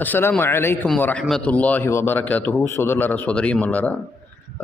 అస్సలం అయికం వరహమతుల్లాహి వబర్కతు సోదరులర సోదరీమల్లరా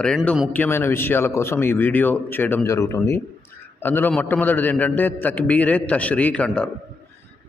రెండు ముఖ్యమైన విషయాల కోసం ఈ వీడియో చేయడం జరుగుతుంది. అందులో మొట్టమొదటిది ఏంటంటే తక్బీరే తష్రీక్ అంటారు.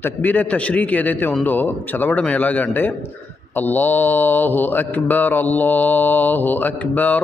తక్బీరే తష్రీక్ ఏదైతే ఉందో చదవడం ఎలాగంటే అల్లాహు అక్బర్ అల్లాహు అక్బర్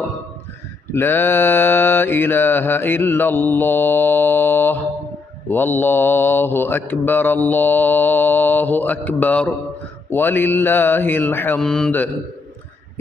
లా ఇలాహ ఇల్లల్లాహ్ والله అక్బర్ الله అక్బర్ ولله హమ్ద్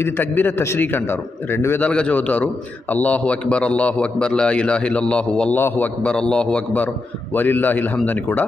ఇది తక్బీర తష్రీక్ అంటారు. రెండు విధాలుగా చదువుతారు. అల్లాహు అక్బర్ అల్లాహు అక్బర్ లా ఇలాహిల్ అల్లాహు అక్బర్ అల్లాహు అక్బర్ వలిల్లాహిల్హమ్ద్ అని కూడా.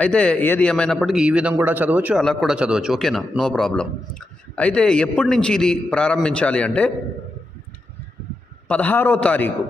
అయితే ఏది ఏమైనప్పటికీ ఈ విధం కూడా చదవచ్చు అలా కూడా చదవచ్చు. ఓకేనా? No problem. అయితే ఎప్పటి నుంచి ఇది ప్రారంభించాలి అంటే పదహారో తారీఖు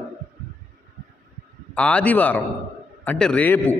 ఆదివారం. అంటే రేపు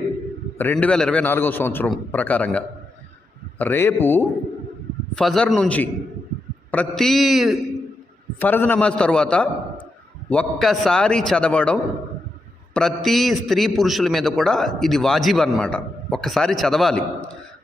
రెండు వేల ఇరవై నాలుగో సంవత్సరం ప్రకారంగా రేపు ఫజర్ నుంచి ప్రతి ఫరజ్ నమాజ్ తర్వాత ఒక్కసారి చదవడం ప్రతి స్త్రీ పురుషుల మీద కూడా ఇది వాజిబ్ అనమాట ఒక్కసారి చదవాలి.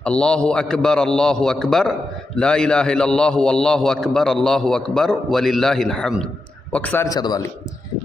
అల్లాహు అక్బర్ అల్లాహు అక్బర్ లా ఇలాహిల్ అల్లాహు అల్లాహు అక్బర్ అల్లాహు అక్బర్ వలిల్లాహిల్ హమ్ద్. ఒకసారి చదవాలి.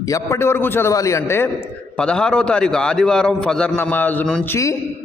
ఎప్పటి వరకు చదవాలి అంటే పదహారో తారీఖు ఆదివారం ఫజర్ నమాజ్ నుంచి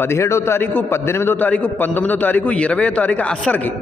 పదిహేడో తారీఖు పద్దెనిమిదో తారీఖు పంతొమ్మిదో తారీఖు ఇరవై తారీఖు అసర్కి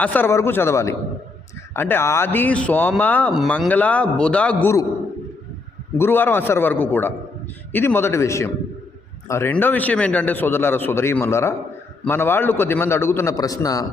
అసర్ వరకు చదవాలి. అంటే ఆది సోమ మంగళ బుధ గురు గురువారం అసర్ వరకు కూడా. ఇది మొదటి విషయం. ఆ రెండో విషయం ఏంటంటే సోదరులారా సోదరీమల్లారా మన వాళ్ళు కొద్దిమంది అడుగుతున్న ప్రశ్న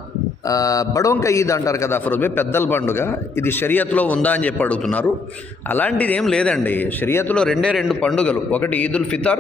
బడోంక ఈద్ అంటారు కదా ఫరోజే పెద్దల పండుగ. ఇది షరియత్లో ఉందా అని చెప్పి అడుగుతున్నారు. అలాంటిది ఏం లేదండి. షరియత్లో రెండే రెండు పండుగలు. ఒకటి ఈదుల్ ఫితర్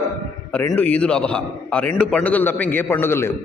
రెండు ఈదుల్ అదహా ఆ రెండు పండుగలు తప్ప ఇంకే పండుగలు లేవు.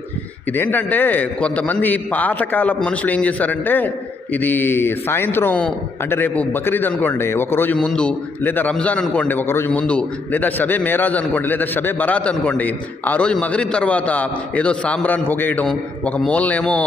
ఇదేంటంటే కొంతమంది పాతకాలపు మనుషులు ఏం చేశారంటే ఇది సాయంత్రం అంటే రేపు బక్రీద్ అనుకోండి ఒకరోజు ముందు లేదా రంజాన్ అనుకోండి ఒకరోజు ముందు లేదా షబే మేరాజ్ అనుకోండి లేదా షబే బరాత్ అనుకోండి ఆ రోజు మగరిబ్ తర్వాత ఏదో సాంబ్రాన్ పొగేయడం ఒక మూలనేమో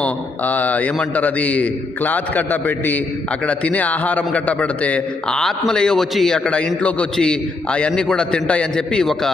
ఏమంటారు అది క్లాత్ కట్ట పెట్టి అక్కడ తినే ఆహారం కట్ట పెడితే ఆత్మలేయో వచ్చి అక్కడ ఇంట్లోకి వచ్చి అవన్నీ కూడా తింటాయి అని చెప్పి ఒక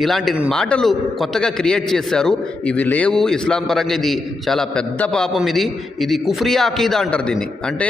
ఇలాంటి మాటలు కొత్తగా క్రియేట్ చేశారు. ఇవి లేవు. ఇస్లాం పరంగా ఇది చాలా పెద్ద పాపం ఇది. ఇది కుఫ్రియా అకీదా అంటారు దీన్ని. అంటే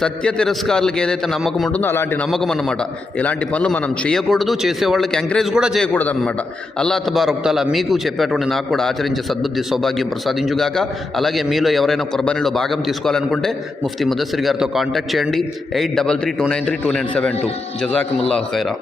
సత్య తిరస్కారులకు ఏదైతే నమ్మకం ఉంటుందో అలాంటి నమ్మకం అన్నమాట. ఇలాంటి పనులు మనం చేయకూడదు. చేసేవాళ్ళకి ఎంకరేజ్ కూడా చేయకూడదు అనమాట అల్లా తబారొక్తాల మీకు చెప్పేటువంటి నాకు కూడా ఆచరించే సద్బుద్ధి సౌభాగ్యం ప్రసాదించుగాక. అలాగే మీలో ఎవరైనా కుర్బానీలో భాగం తీసుకోవాలనుకుంటే ముఫ్తీ ముదస్సిర్ గారితో కాంటాక్ట్ చేయండి. Eight double three two nine three two nine seven two. జజాకముల్లాహ్ ఖైరా.